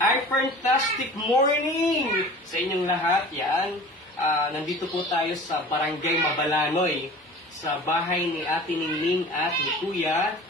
Ay, fantastic morning sa inyong lahat. Yan. Ah, nandito po tayo sa Barangay Mabalanoy sa bahay ni Ate Ningning at ni Kuya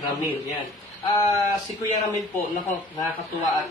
Ramil. Yan. Ah, si Kuya Ramil po, nako, nakakatuwa at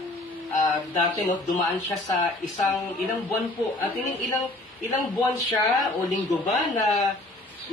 ah, dati no, dumaan siya sa isang ilang buwan po. At ilang ilang ilang buwan siya o linggo ba na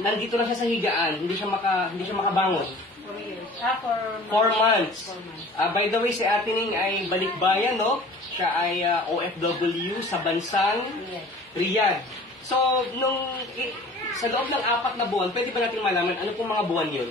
nandito lang siya sa higaan, hindi siya maka hindi siya makabangon. Four years. Ah, Four months. Four months. Ah, by the way, si Ate Ning ay balikbayan, no? Siya ay ah, OFW sa bansang Yes. Riyadh. So, nung i- sa loob ng apat na buwan, pwede ba natin malaman ano pong mga buwan yun?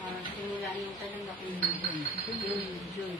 Ah, simula yung tanong June, June.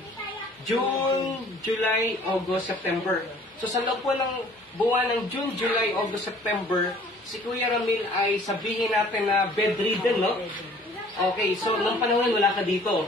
June, July, August, September. So sa loob po ng buwan ng June, July, August, September, si Kuya Ramil ay sabihin natin na bedridden, no? Okay, so nung panahon wala ka dito.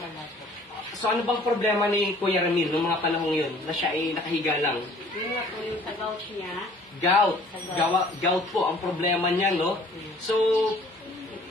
So ano bang problema ni Kuya Ramil nung mga panahon yun na siya ay nakahiga lang? Yun nga po yung tagaw niya. Gout. Gawa, gout po ang problema niya, no? So,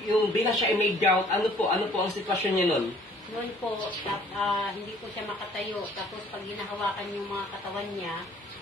yung bilang siya ay may gout, ano po, ano po ang sitwasyon niya nun? Noon po, tap, ah, hindi po siya makatayo. Tapos pag ginahawakan yung mga katawan niya,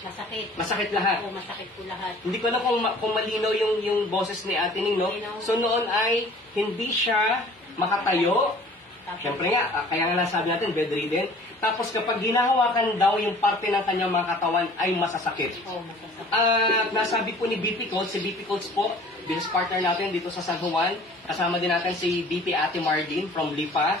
masakit. Masakit lahat. Po, masakit po lahat. Hindi ko alam kung, ma- kung malinaw yung, yung boses ni Ate Ning, no? Malinaw. So, noon ay hindi siya makatayo. Tapos, Siyempre nga, ah, kaya nga nasabi natin, bedridden. Tapos kapag ginahawakan daw yung parte ng kanyang mga katawan ay masasakit. po, masasakit. At nasabi po ni BP Coach, si BP Coach po, business partner natin dito sa San Juan. Kasama din natin si BP Ate Mardin from Lipa.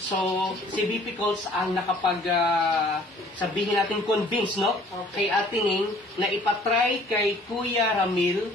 So, si BP Coach ang nakapag, ah, sabihin natin convince, no? Kay Ate Ning na ipatry kay Kuya Ramil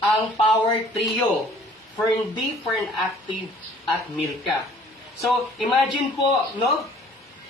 ang Power Trio. Fern D, Fern Active at Milka. So, imagine po, no?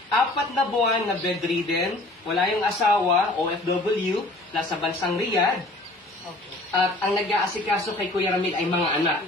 apat na buwan na bedridden, wala yung asawa, OFW, nasa bansang Riyadh, at ang nag-aasikaso kay Kuya Ramil ay mga anak.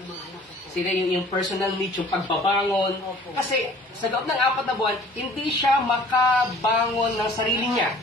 Sila yung, yung personal needs, yung pagbabangon. Kasi sa loob ng apat na buwan, hindi siya makabangon ng sarili niya.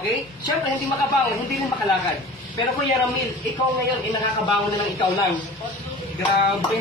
Okay? Siyempre, hindi makabangon, hindi rin makalakad. Pero Kuya Ramil, ikaw ngayon, ay nakakabangon na lang ikaw lang. Grabe.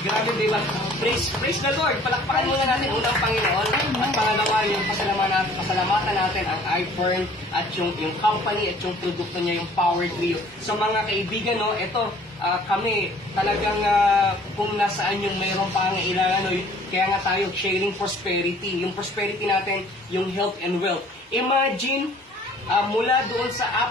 Grabe, di ba? Praise, praise the Lord. Palakpakan muna natin unang Panginoon. At pangalawa, yung pasalamatan natin, pasalamatan natin ang iFern at yung, yung company at yung produkto niya, yung Power Trio. So mga kaibigan, no, ito, ah, kami, talagang ah, kung nasaan yung mayroong pangangailangan, no, kaya nga tayo, sharing prosperity. Yung prosperity natin, yung health and wealth. Imagine, ah, mula doon sa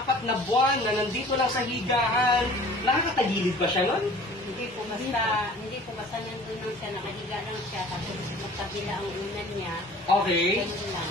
apat na buwan na nandito lang sa higaan, nakakatagilid ba siya nun? Hindi po basta, hindi po basta nandun lang siya, nakahiga lang siya, tapos magkabila ang unan niya. Okay. Lang.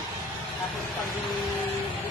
Tapos pag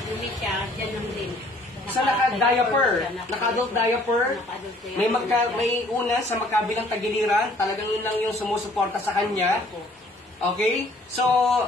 dumi siya, dyan lang din. Sa naka-diaper, Naka- naka-adult diaper, may magka, may una sa magkabilang tagiliran, talagang yun lang yung sumusuporta sa kanya. Okay? So,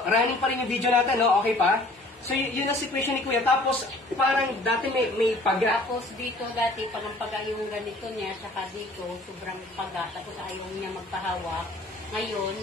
running pa rin yung video natin, no? Okay pa? So, y- yun ang situation ni Kuya. Tapos, parang dati may, may paga. Tapos dito dati, pag ang paga yung ganito niya, saka dito, sobrang paga, tapos ayaw niya magpahawak. Ngayon,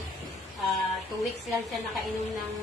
ah, two weeks lang siya nakainom ng...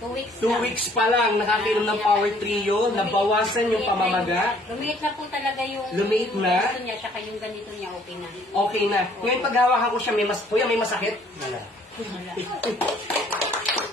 Two weeks Two lang. weeks pa lang, nakakainom ng Power Trio, nabawasan yung pamamaga. Lumiit na po talaga yung... Lumiit na? Gusto niya, saka yung ganito niya, okay na. Okay na. Ngayon, pag hawakan ko siya, may mas, Kuya, may masakit? Wala.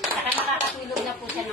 Saka nakakatulog na po siya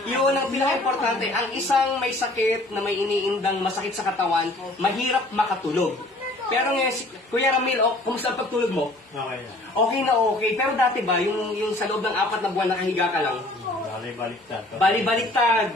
ng... Yun ang isang may sakit na may iniindang masakit sa katawan, mahirap makatulog. Pero ngayon, si Kuya Ramil, oh, kumusta ang pagtulog mo? Okay na. Okay na okay. Pero dati ba, yung, yung sa loob ng apat na buwan nakahiga ka lang, Bali, baliktad. bali-baliktad.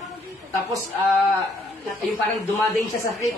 Tapos, ah, yung parang dumadaing siya sa sakit.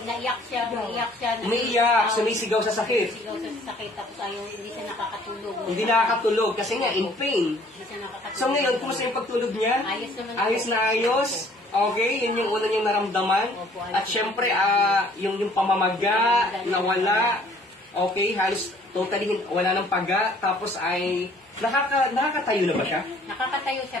Naiyak siya, umiiyak siya. Umiiyak, sumisigaw sa sakit. Sumisigaw siya sa sakit, tapos ayaw, hindi siya nakakatulog. Hindi nakakatulog kasi nga in pain. Hindi siya nakakatulog. So ngayon, kumusta yung pagtulog niya? Ayos naman. Ayos na ayos. Okay, yun yung una niyang naramdaman. At syempre, ah, yung, yung pamamaga, nawala. Okay, halos totally wala ng paga. Tapos ay, nakaka, nakakatayo na ba siya? Nakakatayo siya,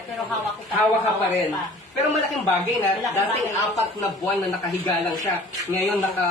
pero hawak ko pa. Hawak ka pa rin. Pero malaking bagay na Malaking dating bagay. apat na buwan na nakahiga lang siya. Ngayon naka,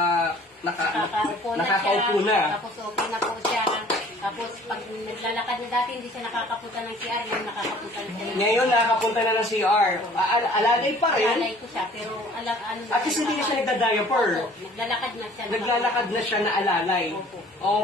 naka, Nakakaupo na nakakaupo na. Tapos okay na po siya. Tapos pag naglalakad na dati, hindi siya nakakapunta ng CR. Ngayon nakakapunta na siya. Ngayon nakakapunta na ng CR. Al- alalay pa rin. Alalay ko siya, pero alam, ano At least hindi na siya nagda-diaper. Opo, naglalakad na siya. Naglalakad na siya na alalay. Opo.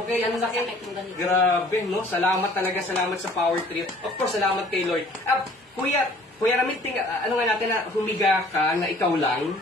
Okay, ang laki. Yung ganito. Grabe, no? Salamat talaga, salamat sa Power Trip. Of course, salamat kay Lord. Ah, kuya, Kuya Ramil, ting, ah, ano nga natin na humiga ka na ikaw lang,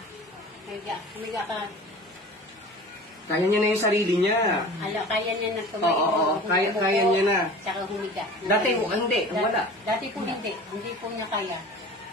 Humiga, humiga ka. Kaya niya na yung sarili niya. Ala, kaya niya na Oo, oo, oo. Kaya- kaya niya na. Tsaka humiga. Dati, hindi, Dati- wala. Dati po hindi. Hindi po niya kaya.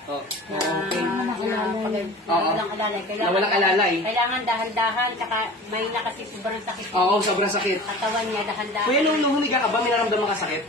Oh, Na, okay. na, na, na walang alalay. Na walang alalay. Kailangan dahan-dahan, tsaka may na kasi sobrang sakit. Oo, sobrang sakit. Katawan niya, dahan-dahan. Kuya, nung, nung humiga ka ba, may naramdaman ka sakit?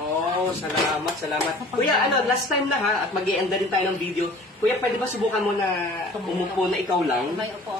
Oh, salamat, salamat. Kuya, ano, last time na ha, at mag enda din tayo ng video. Kuya, pwede ba subukan mo na umupo na ikaw lang? May upo.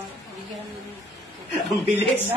Ang bilis.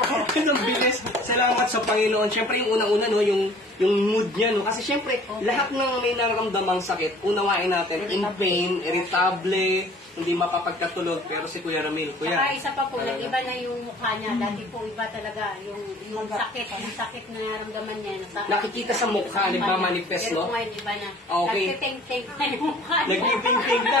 Ang bilis. Salamat sa Panginoon. Siyempre, yung unang-una, no, yung, yung mood niya, no? Kasi siyempre, lahat ng may nararamdamang sakit, unawain natin, in pain, irritable, hindi mapapagkatulog. Pero si Kuya Ramil, Saka Kuya, isa pa po, talaga. nag-iba na yung mukha niya. Dati po iba talaga yung, yung sakit, yung sakit na naramdaman niya. Nasa, Nakikita sa mukha, nagmamanifest, Pero no? ngayon iba na. Okay. Nagtitink-tink na yung mukha niya. nagpiping-ping na.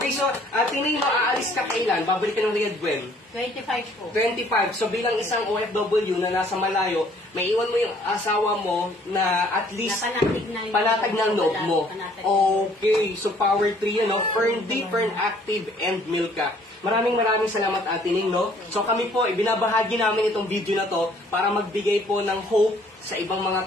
Okay, so, uh, tinay mo, aalis ka kailan? Babalik ka ng Riyadh Gwen? 25 po. 25. So bilang isang OFW na nasa malayo, may iwan mo yung asawa mo na at least na panatag ng loob mo. Panatag. Okay. So power 3 ano, Fern D, Fern Active, and Milka. Maraming maraming salamat Ate Ning, no? So kami po, ibinabahagi namin itong video na to para magbigay po ng hope sa ibang mga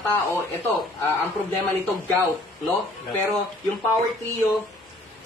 tao. Ito, ah, ang problema nito, gout, no? Pero yung power trio,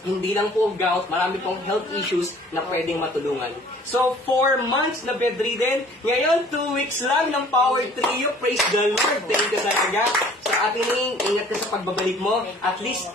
hindi lang po gout, marami pong health issues na pwedeng matulungan. So, four months na bedridden. Ngayon, two weeks lang ng Power Trio. Praise the Lord. Thank you talaga. Sa ating ning, ingat ka sa pagbabalik mo. At least,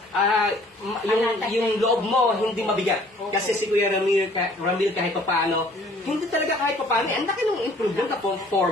ma- yung, yung loob mo, hindi mabigat. Kasi si Kuya Ramil, Ramil kahit pa paano, hindi talaga kahit pa paano. Ang laki ng improvement na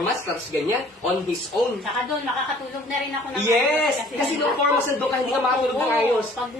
months, tapos ganyan, on his own. Saka doon, makakatulog na rin ako ng Yes! ayos Kasi nung four months nandun ka, hindi ka makatulog ng ayos. Pag,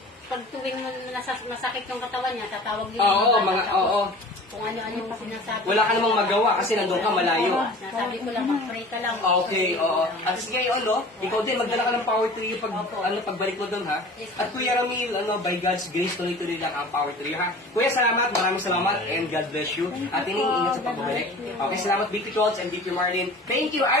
pag tuwing nasas, masakit yung katawan niya, tatawag din Oo, yung mga, bata. oo. Kung ano-ano pa sinasabi. Wala ka namang magawa kasi nandun ka malayo. Nasabi ko lang, mag-pray ka lang. Okay, oo. At sige, ano, ikaw din, magdala ka ng power tree pag, ano, pagbalik mo doon, ha? At Kuya Ramil, ano, by God's grace, tuloy-tuloy lang ang power tree, ha? Kuya, salamat, maraming salamat, and God bless you. At ining ingat sa pagbabalik. Okay, salamat, BP Trolls and BP Marlin. Thank you, I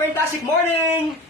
Fantastic Morning!